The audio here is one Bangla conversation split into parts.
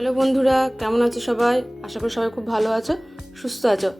হ্যালো বন্ধুরা, কেমন আছো সবাই? আশা করি সবাই খুব ভালো আছো, সুস্থ আছো।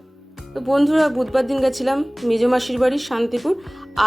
তো বন্ধুরা, বুধবার দিন গেছিলাম মেজো মাসির বাড়ি শান্তিপুর,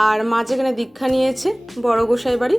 আর মা যেখানে দীক্ষা নিয়েছে, বড় গোসাই বাড়ি,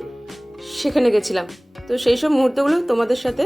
সেখানে গেছিলাম। তো সেই সব মুহূর্তগুলো তোমাদের সাথে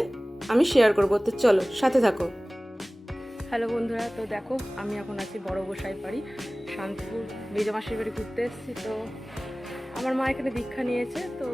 আমি শেয়ার করব। তো চলো, সাথে থাকো। হ্যালো বন্ধুরা, তো দেখো, আমি এখন আছি বড় গোসাই বাড়ি, শান্তিপুর, মেজো মাসির বাড়ি ঘুরতে এসেছি। তো আমার মা এখানে দীক্ষা নিয়েছে, তো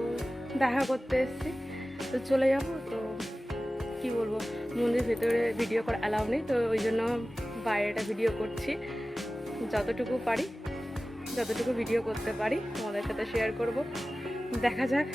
দেখা করতে এসেছি। তো চলে যাব, তো কি বলব মন্দির ভেতরে ভিডিও করা অ্যালাউ নেই, তো ওই জন্য বাইরেটা ভিডিও করছি। যতটুকু পারি, যতটুকু ভিডিও করতে পারি, তোমাদের সাথে শেয়ার করব। দেখা যাক,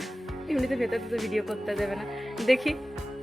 এমনিতে ভেতরে তো ভিডিও করতে দেবে না। দেখি,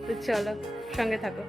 তো চলো, সঙ্গে থাকো।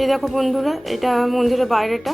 এই দেখো বন্ধুরা, এটা মন্দিরের বাইরেটা,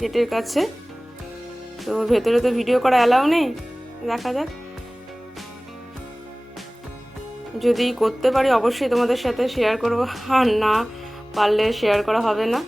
গেটের কাছে। তো ভেতরে তো ভিডিও করা অ্যালাউ নেই, দেখা যাক। যদি করতে পারি, অবশ্যই তোমাদের সাথে শেয়ার করব। আর না পারলে শেয়ার করা হবে না,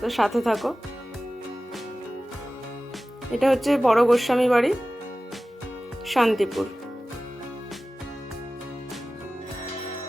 তো সাথে থাকো। এটা হচ্ছে বড় গোস্বামী বাড়ি, শান্তিপুর।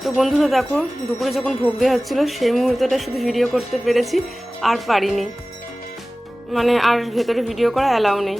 তো বন্ধুরা দেখো, দুপুরে যখন ভোগ দেওয়া হচ্ছিল, সেই মুহূর্তটা শুধু ভিডিও করতে পেরেছি, আর পারিনি। মানে আর ভেতরে ভিডিও করা অ্যালাউ নেই।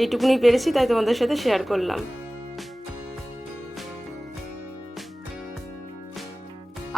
এইটুকুনি পেরেছি, তাই তোমাদের সাথে শেয়ার করলাম।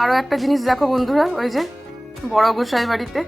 আরও একটা জিনিস দেখো বন্ধুরা, ওই যে বড় গোসাই বাড়িতে।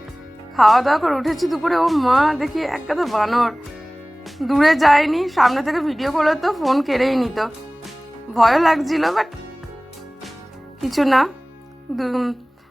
খাওয়া দাওয়া করে উঠেছি দুপুরে, ও মা, দেখি এক কথা বানর। দূরে যায়নি, সামনে থেকে ভিডিও করলে তো ফোন কেড়েই নিত। ভয়ও লাগছিল বাট কিছু না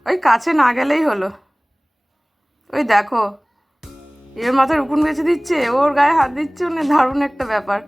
ওই কাছে না গেলেই হলো। ওই দেখো, এর মাথায় উকুন বেছে দিচ্ছে, ওর গায়ে হাত দিচ্ছে মানে দারুণ একটা ব্যাপার।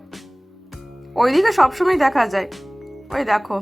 ওইদিকে সবসময় দেখা যায়। ওই দেখো,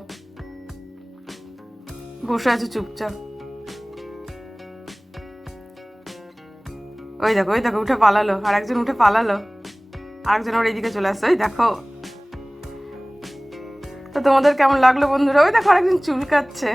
বসে আছে চুপচাপ। ওই দেখো ওই দেখো, উঠে পালালো আর একজন উঠে পালালো, আরেকজন ওর এইদিকে চলে আসছে। ওই দেখো তো তোমাদের কেমন লাগল বন্ধুরা? ওই দেখো আরেকজন চুলকাচ্ছে।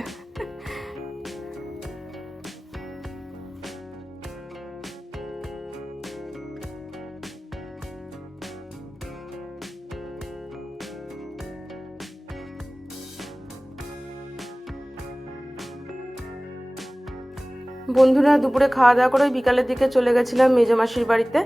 বন্ধুরা, দুপুরে খাওয়া দাওয়া করে বিকালের দিকে চলে গেছিলাম মেজো মাসির বাড়িতে।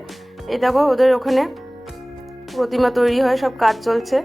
এই দেখো, ওদের ওখানে প্রতিমা তৈরি হয়, সব কাজ চলছে।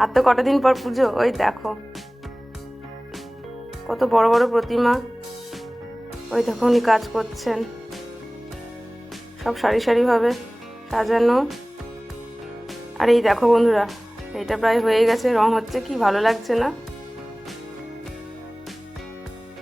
আর তো কটা দিন পর পুজো? ওই দেখো। কত বড় বড় প্রতিমা। ওই দেখো উনি কাজ করছেন। সব সারি সারিভাবে সাজানো। আর এই দেখো বন্ধুরা, এটা প্রায় হয়ে গেছে। রং হচ্ছে কি, ভালো লাগছে না?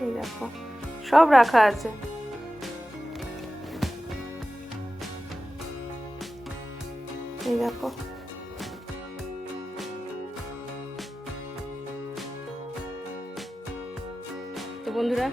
এই দেখো, সব রাখা আছে। এই দেখো। তো বন্ধুরা,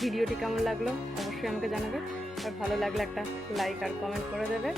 ভিডিওটি কেমন লাগল? অবশ্যই আমাকে জানাবে। আর ভালো লাগলে একটা লাইক আর কমেন্ট করে দেবে।